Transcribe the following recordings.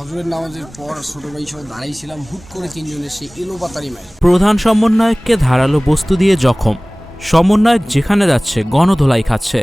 হজরের নামাজের পর ছোট ভাই সহ দাঁড়াইছিলাম হুট করে তিনজন এসে এলো পাতারি মারি প্রধান সমন্বয়ককে ধারালো বস্তু দিয়ে জখম। সমন্বয়ক যেখানে যাচ্ছে গণধোলাই খাচ্ছে।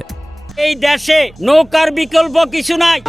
এই দেশে নৌকার বিকল্প কিছু নাই।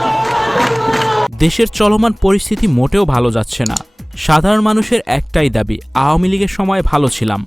দেশের চলমান পরিস্থিতি মোটেও ভালো যাচ্ছে না। সাধারণ মানুষের একটাই দাবি আওয়ামী লীগের সময় ভালো ছিলাম।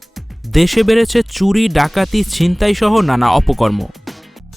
দেশে বেড়েছে চুরি ডাকাতি ছিনতাই সহ নানা অপকর্ম।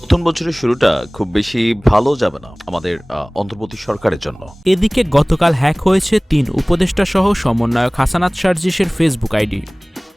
নতুন বছরের শুরুটা খুব বেশি ভালো যাবে না আমাদের অন্তর্বর্তী সরকারের জন্য। এদিকে গতকাল হ্যাক হয়েছে তিন উপদেষ্টা সহ সমন্বয়ক হাসানাত সার্জিসের ফেসবুক আইডি।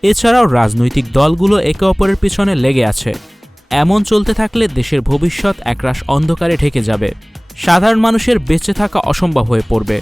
এছাড়াও রাজনৈতিক দলগুলো একে অপরের পিছনে লেগে আছে। এমন চলতে থাকলে দেশের ভবিষ্যৎ একরাশ অন্ধকারে ঢেকে যাবে। সাধারণ মানুষের বেঁচে থাকা অসম্ভব হয়ে পড়বে।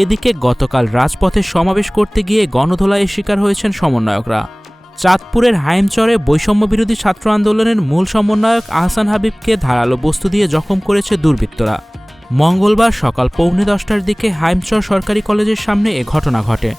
এদিকে গতকাল রাজপথে সমাবেশ করতে গিয়ে গণধোলাইয়ের শিকার হয়েছেন সমন্বয়করা। চাঁদপুরের হাইমচরে বৈষম্য বিরোধী ছাত্র আন্দোলনের মূল সমন্বয়ক আহসান হাবিবকে ধারালো বস্তু দিয়ে জখম করেছে দুর্বৃত্তরা। মঙ্গলবার সকাল পৌনে দশটার দিকে হাইমচর সরকারি কলেজের সামনে এ ঘটনা ঘটে।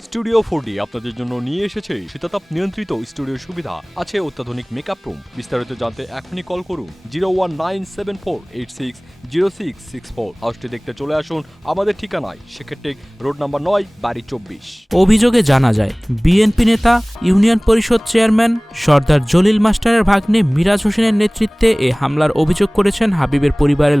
স্টুডিও ফোর আপনাদের জন্য নিয়ে এসেছে শীতাতাপ নিয়ন্ত্রিত স্টুডিও সুবিধা। আছে অত্যাধুনিক মেকআপ রুম বিস্তারিত জানতে এখনই কল করুন zero one nine seven four eight six zero six six four হাউসটি দেখতে চলে আসুন আমাদের ঠিকানায়। সেক্ষেত্রে রোড নাম্বার নয়, বাড়ি চব্বিশ। অভিযোগে জানা যায় বিএনপি নেতা, ইউনিয়ন পরিষদ চেয়ারম্যান সর্দার জলিল মাস্টারের ভাগ্নে মিরাজ হোসেনের নেতৃত্বে এ হামলার অভিযোগ করেছেন হাবিবের পরিবারের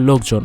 লোকজন।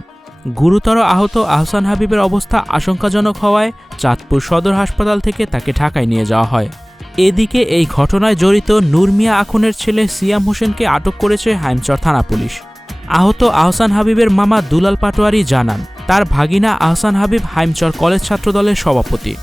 গুরুতর আহত আহসান হাবিবের অবস্থা আশঙ্কাজনক হওয়ায় চাঁদপুর সদর হাসপাতাল থেকে তাকে ঢাকায় নিয়ে যাওয়া হয়। এদিকে এই ঘটনায় জড়িত নুরমিয়া আখনের ছেলে সিয়াম হোসেনকে আটক করেছে হাইমচর থানা পুলিশ। আহত আহসান হাবিবের মামা দুলাল পাটোয়ারি জানান, তার ভাগিনা আহসান হাবিব হাইমচর কলেজ ছাত্রদলের সভাপতি।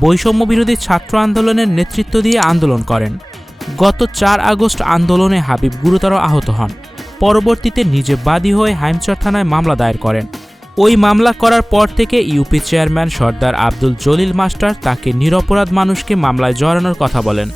বৈষম্য বিরোধী ছাত্র আন্দোলনের নেতৃত্ব দিয়ে আন্দোলন করেন। গত চার আগস্ট আন্দোলনে হাবিব গুরুতর আহত হন। পরবর্তীতে নিজে বাদী হয়ে হাইমচর থানায় মামলা দায়ের করেন। ওই মামলা করার পর থেকে UP chairman Sardar Abdul Jalil master তাকে নিরপরাধ মানুষকে মামলায় জড়ানোর কথা বলেন।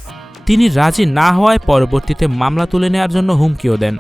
তিনি রাজি না হওয়ায় পরবর্তীতে মামলা তুলে নেওয়ার জন্য হুমকিও দেন।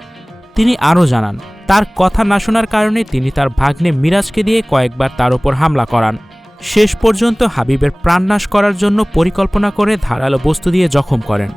তিনি আরও জানান, তার কথা না শোনার কারণে তিনি তার ভাগ্নে মিরাজকে দিয়ে কয়েকবার তার ওপর হামলা করান। শেষ পর্যন্ত হাবিবের প্রাণনাশ করার জন্য পরিকল্পনা করে ধারালো বস্তু দিয়ে জখম করেন।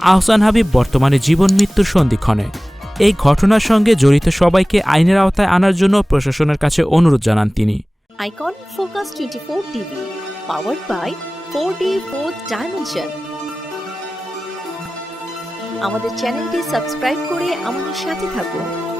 আহসান হাবিব বর্তমানে জীবন মৃত্যুর সন্ধিক্ষণে। এই ঘটনার সঙ্গে জড়িত সবাইকে আইনের আওতায় আনার জন্য প্রশাসনের কাছে অনুরোধ জানান তিনি। Icon Focus 24 power by 4D four dimension আমাদের চ্যানেলটি সাবস্ক্রাইব করে আমাদের সাথে থাকুন।